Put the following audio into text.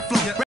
I flow.